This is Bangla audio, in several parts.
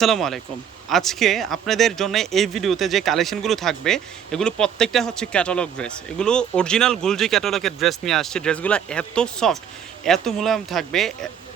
আসসালামু আলাইকুম। আজকে আপনাদের জন্য এই ভিডিওতে যে কালেকশনগুলো থাকবে, এগুলো প্রত্যেকটা হচ্ছে ক্যাটালগ ড্রেস এগুলো অরিজিনাল গুলজি ক্যাটালগের ড্রেস নিয়ে আসছে। ড্রেসগুলো এত সফট এত মুলায়ম থাকবে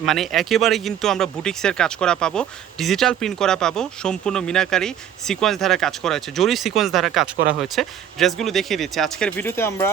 মানে একেবারেই কিন্তু আমরা বুটিক্সের কাজ করা পাবো ডিজিটাল প্রিন্ট করা পাবো, সম্পূর্ণ মিনাকারি সিকোয়েন্স ধারা কাজ করা হয়েছে, জরি সিকোয়েন্স ধারা কাজ করা হয়েছে। ড্রেসগুলো দেখিয়ে দিচ্ছি। আজকের ভিডিওতে আমরা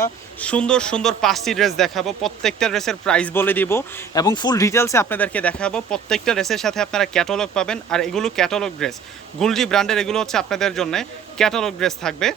সুন্দর সুন্দর পাঁচটি ড্রেস দেখাবো, প্রত্যেকটা ড্রেসের প্রাইস বলে দিব এবং ফুল ডিটেলসে আপনাদেরকে দেখাবো। প্রত্যেকটা ড্রেসের সাথে আপনারা ক্যাটালগ পাবেন আর এগুলো ক্যাটালগ ড্রেস গুলজি ব্র্যান্ডের এগুলো হচ্ছে আপনাদের জন্য ক্যাটালগ ড্রেস থাকবে।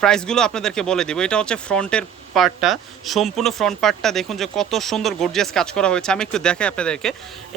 প্রাইসগুলো আপনাদেরকে বলে দিব। এটা হচ্ছে ফ্রন্টের পার্টটা, সম্পূর্ণ ফ্রন্ট পার্টটা দেখুন যে কত সুন্দর গর্জিয়াস কাজ করা হয়েছে। আমি একটু দেখাই আপনাদেরকে।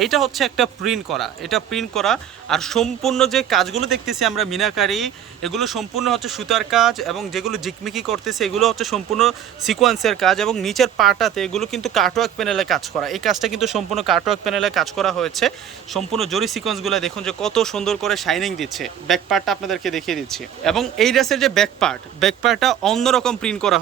এটা হচ্ছে একটা প্রিন্ট করা। এটা প্রিন্ট করা। আর সম্পূর্ণ যে কাজগুলো দেখতেছি আমরা, মিনাকারি, এগুলো সম্পূর্ণ হচ্ছে সুতার কাজ এবং যেগুলো জিকমিকি করতেছে, এগুলো হচ্ছে সম্পূর্ণ সিকোয়েন্সের কাজ এবং নিচের পাটাতে এগুলো কিন্তু কাটওয়ার্ক প্যানেলে কাজ করা। এই কাজটা কিন্তু সম্পূর্ণ কাটওয়ার্ক প্যানেলে কাজ করা হয়েছে। সম্পূর্ণ জরি সিকোয়েন্সগুলো দেখুন যে কত সুন্দর করে শাইনিং দিচ্ছে। ব্যাক পার্টটা আপনাদেরকে দেখিয়ে দিচ্ছি। এবং এই ড্রেসের যে ব্যাক পার্ট ব্যাক পার্টটা অন্যরকম প্রিন্ট করা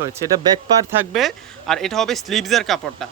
হয়েছে। এটা ব্যাক পার্ট থাকবে, আর এটা হবে স্লিভসের কাপড়টা।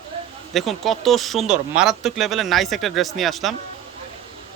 দেখুন কত সুন্দর, মারাত্মক লেভেলের নাইস একটা ড্রেস নিয়ে আসলাম।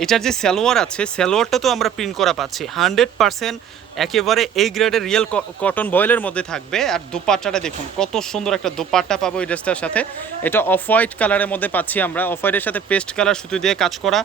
এটার যে সালোয়ার আছে, সালোয়ারটা তো আমরা প্রিন্ট করা পাচ্ছি। হান্ড্রেড পার্সেন্ট একেবারে এই গ্রেডের রিয়েল কটন বয়েলের মধ্যে থাকবে। আর দুপাট্টাটা দেখুন, কত সুন্দর একটা দুপাট্টা পাবো এই ড্রেসটার সাথে। এটা অফ হোয়াইট কালারের মধ্যে পাচ্ছি আমরা। অফ হোয়াইটের সাথে পেস্ট কালার সুতো দিয়ে কাজ করা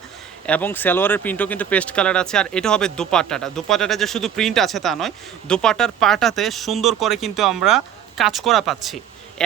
এবং সালোয়ারের প্রিন্টও কিন্তু পেস্ট কালার আছে। আর এটা হবে দুপাট্টাটা। দুপাট্টাটা যে শুধু প্রিন্ট আছে তা নয়, দুপাট্টার পাটাতে সুন্দর করে কিন্তু আমরা কাজ করা পাচ্ছি।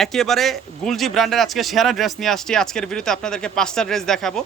একেবারে গুলজি ব্র্যান্ডের আজকে সেরা ড্রেস নিয়ে আসছি। আজকের ভিডিওতে আপনাদেরকে পাঁচটা ড্রেস দেখাবো।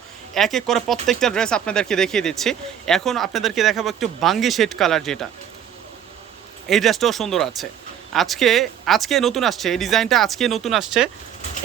এক এক করে প্রত্যেকটা ড্রেস আপনাদেরকে দেখিয়ে দিচ্ছি। এখন আপনাদেরকে দেখাবো একটু বাঙ্গি শেড কালার যেটা। এই ড্রেসটাও সুন্দর আছে। আজকে আজকে নতুন আসছে। এই ডিজাইনটা আজকে নতুন আসছে।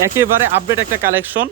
একেবারে আপডেট একটা কালেকশন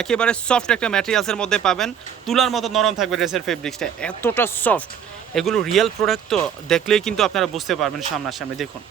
একেবারে সফট একটা ম্যাটেরিয়ালসের মধ্যে পাবেন। তুলার মতো নরম থাকবে ড্রেসের ফেব্রিক্সটা এতটা সফট এগুলো রিয়েল প্রোডাক্ট তো দেখলেই কিন্তু আপনারা বুঝতে পারবেন সামনাসামনি। দেখুন,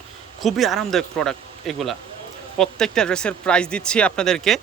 খুবই আরামদায়ক প্রোডাক্ট এগুলা। প্রত্যেকটা ড্রেসের প্রাইস দিচ্ছি আপনাদেরকে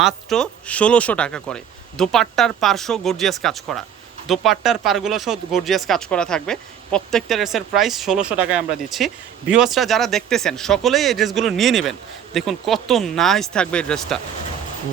মাত্র ষোলোশো টাকা করে। দোপাট্টার পার্শ্ব গর্জিয়াস কাজ করা। দোপাট্টার পারগুলো সহ গর্জিয়াস কাজ করা থাকবে। প্রত্যেকটা ড্রেসের প্রাইস ষোলোশো টাকায় আমরা দিচ্ছি। ভিউয়ার্সরা যারা দেখতেছেন, সকলেই এই ড্রেসগুলো নিয়ে নেবেন। দেখুন কত নাইস থাকবে এই ড্রেসটা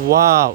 ওয়াও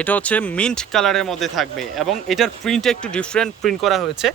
এটা হচ্ছে মিন্ট কালারের মধ্যে থাকবে এবং এটার প্রিন্টে একটু ডিফারেন্ট প্রিন্ট করা হয়েছে।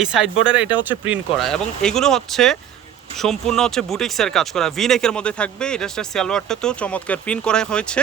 এই সাইডবোর্ডের এটা হচ্ছে প্রিন্ট করা এবং এগুলো হচ্ছে সম্পূর্ণ হচ্ছে বুটিক্সের কাজ করা। ভি নেকের মধ্যে থাকবে ড্রেসটার সালোয়ারটা তো চমৎকার প্রিন্ট করা হয়েছে।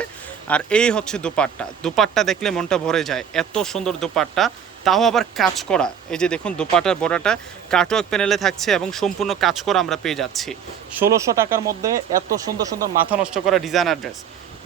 আর এই হচ্ছে দুপাট্টা। দুপাট্টা দেখলে মনটা ভরে যায়, এত সুন্দর দুপাট্টা। তাও আবার কাজ করা। এই যে দেখুন দুপাটার বড়াটা কাটওয়ার্ক প্যানেলে থাকছে এবং সম্পূর্ণ কাজ করা আমরা পেয়ে যাচ্ছি। ষোলোশো টাকার মধ্যে এত সুন্দর সুন্দর মাথা নষ্ট করা ডিজাইনার ড্রেস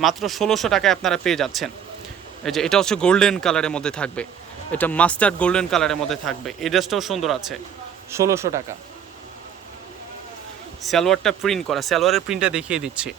মাত্র ষোলোশো টাকায় আপনারা পেয়ে যাচ্ছেন। এই যে এটা হচ্ছে গোল্ডেন কালারের মধ্যে থাকবে। এটা মাস্টার্ড গোল্ডেন কালারের মধ্যে থাকবে। এই ড্রেসটাও সুন্দর আছে। ষোলোশো টাকা। সালোয়ারটা প্রিন্ট করা। সালোয়ারের প্রিন্টটা দেখিয়ে দিচ্ছি।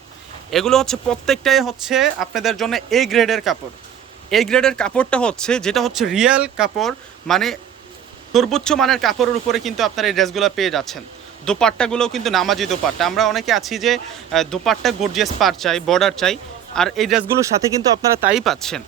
এগুলো হচ্ছে প্রত্যেকটাই হচ্ছে আপনাদের জন্য এই গ্রেডের কাপড়। এই গ্রেডের কাপড়টা হচ্ছে, যেটা হচ্ছে রিয়েল কাপড় মানে সর্বোচ্চ মানের কাপড়ের উপরে কিন্তু আপনারা এই ড্রেসগুলো পেয়ে যাচ্ছেন। দোপাট্টাগুলোও কিন্তু নামাজি দোপাট্টা। আমরা অনেকে আছি যে দোপাট্টা গর্জিয়াস পার চাই বর্ডার চাই, আর এই ড্রেসগুলোর সাথে কিন্তু আপনারা তাই পাচ্ছেন।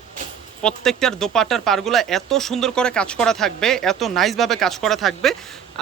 প্রত্যেকটার দোপাট্টার পারগুলো এত সুন্দর করে কাজ করা থাকবে, এত নাইসভাবে কাজ করা থাকবে।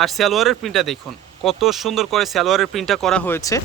আর সালোয়ারের প্রিন্টটা দেখুন, কত সুন্দর করে সালোয়ারের প্রিন্টটা করা হয়েছে।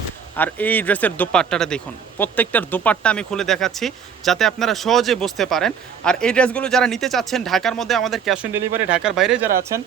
আর এই ড্রেসের দোপাট্টাটা দেখুন, প্রত্যেকটার দোপাট্টা আমি খুলে দেখাচ্ছি, যাতে আপনারা সহজে বুঝতে পারেন। আর এই ড্রেসগুলো যারা নিতে চাচ্ছেন, ঢাকার মধ্যে আমাদের ক্যাশ অন ডেলিভারি ঢাকার বাইরে যারা আছেন,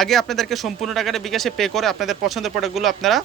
আগে আপনাদেরকে সম্পূর্ণ টাকাটা বিকাশে পে করে আপনাদের পছন্দের প্রোডাক্টগুলো আপনারা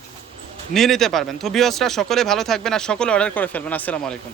নিয়ে নিতে পারবেন। তো ভিউয়ার্সরা সকলে ভালো থাকবেন আর সকলে অর্ডার করে ফেলবেন। আসসালামু আলাইকুম।